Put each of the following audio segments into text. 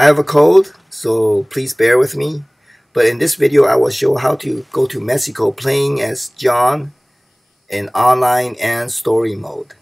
I have a cold, so please bear with me. But in this video, I will show how to go to Mexico playing as John in online and story mode.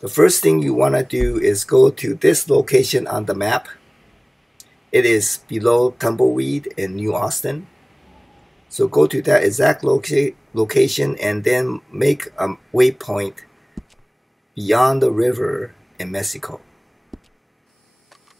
The first thing you want to do is go to this location on the map. It is below Tumbleweed in New Austin. So go to that exact loca location and then make a waypoint beyond the river in Mexico.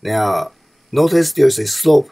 Now, notice there's a slope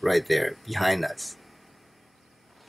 right there behind us.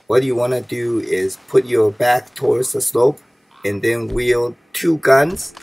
What you want to do is put your back towards the slope and then wheel two guns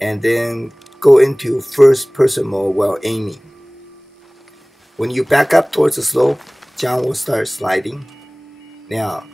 and then go into first person mode while aiming. When you back up towards the slope, John will start sliding. Now,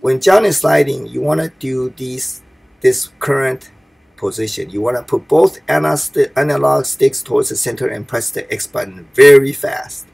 when John is sliding, you want to do these this current position. You want to put both analog sticks towards the center and press the X button very fast.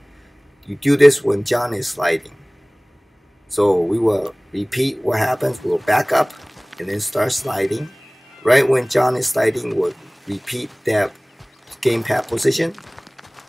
You do this when John is sliding. So we will repeat what happens. We'll back up and then start sliding. Right when John is sliding, we'll repeat that gamepad position.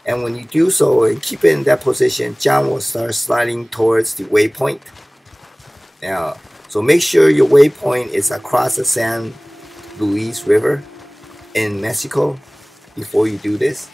And when you do so and keep it in that position, John will start sliding towards the waypoint. Now, so make sure your waypoint is across the San Luis River in Mexico before you do this.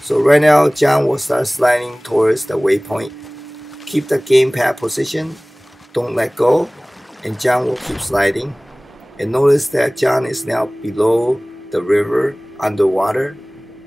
So right now, John will start sliding towards the waypoint. Keep the gamepad position, don't let go, and John will keep sliding. And notice that John is now below the river underwater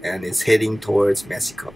and is heading towards Mexico.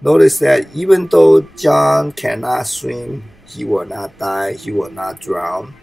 Notice that even though John cannot swim, he will not die, he will not drown.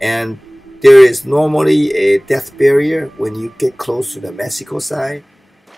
And there is normally a death barrier when you get close to the Mexico side,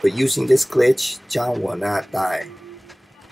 but using this glitch, John will not die.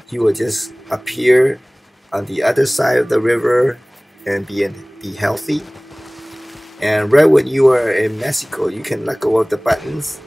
He will just appear on the other side of the river and be, in, be healthy and right when you are in Mexico you can let go of the buttons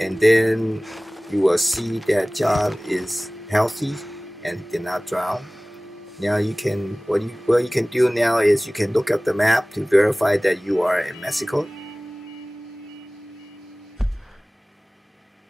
and then you will see that John is healthy and did not drown now you can what you what you can do now is you can look at the map to verify that you are in Mexico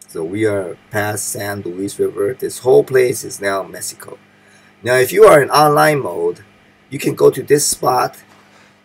so we are past San Luis River this whole place is now Mexico now if you are in online mode you can go to this spot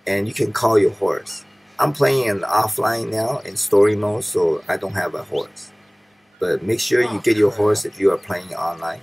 and you can call your horse. I'm playing in offline now in story mode so I don't have a horse. But make sure you oh, get your horse if you are playing online.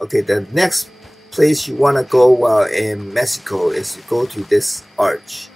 Okay, the next place you want to go while in Mexico is to go to this arch.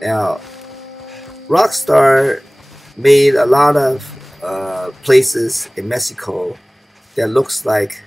Now, Rockstar made a lot of uh, places in Mexico that looks like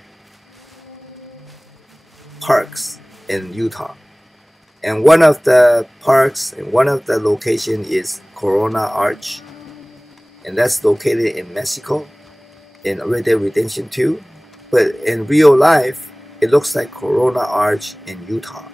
parks in Utah. And one of the parks and one of the location is Corona Arch. And that's located in Mexico in Red Dead Redemption 2. But in real life, it looks like Corona Arch in Utah.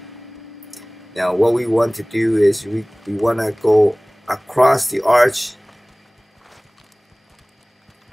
Now what we want to do is we, we want to go across the arch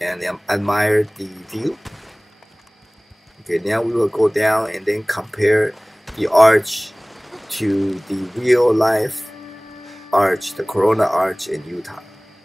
and um, admire the view. Okay, now we will go down and then compare the arch to the real life arch, the Corona Arch in Utah.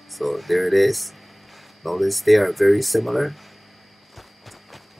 So there it is. Notice they are very similar.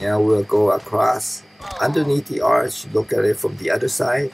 Now we'll go across underneath the arch, look at it from the other side.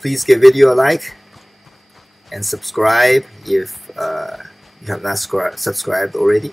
Please give video a like and subscribe if uh, you have not subscribed already.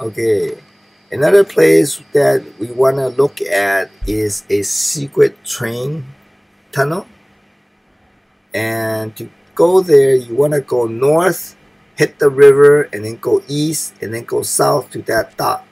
Okay, Another place that we want to look at is a secret train tunnel. And to go there, you want to go north, hit the river, and then go east, and then go south to that dot,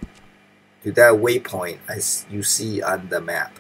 to that waypoint as you see on the map.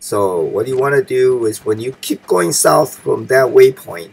So what you want to do is when you keep going south from that waypoint,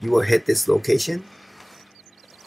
you will hit this location.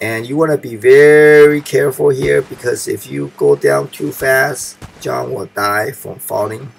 And you want to be very careful here because if you go down too fast, John will die from falling.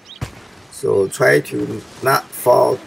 So try to not fall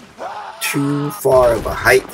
too far of a height.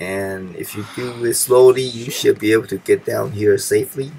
And if you do it slowly, you should be able to get down here safely.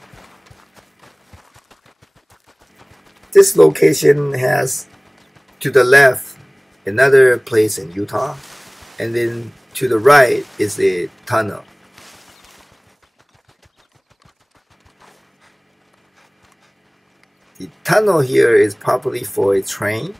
This location has to the left another place in Utah. And then to the right is a tunnel. The tunnel here is probably for a train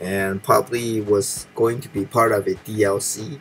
and probably was going to be part of a DLC.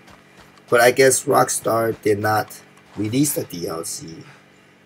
But I guess Rockstar did not release the DLC.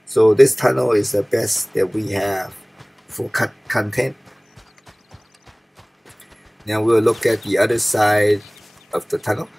So this tunnel is the best that we have for content. Now we'll look at the other side of the tunnel.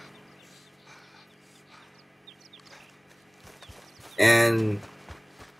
And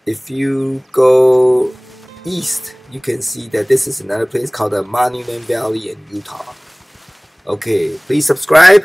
if you go east, you can see that this is another place called the Monument Valley in Utah. Okay, please subscribe,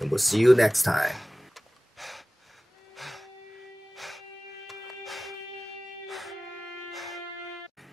and we'll see you next time.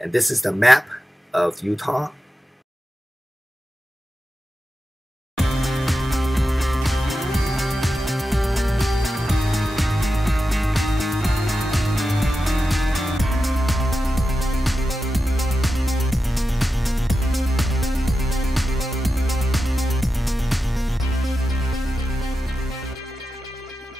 And this is the map of Utah.